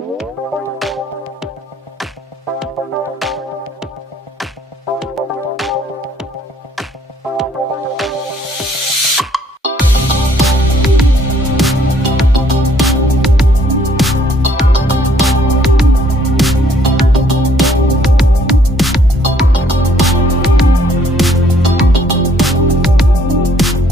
Música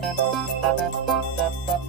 Musik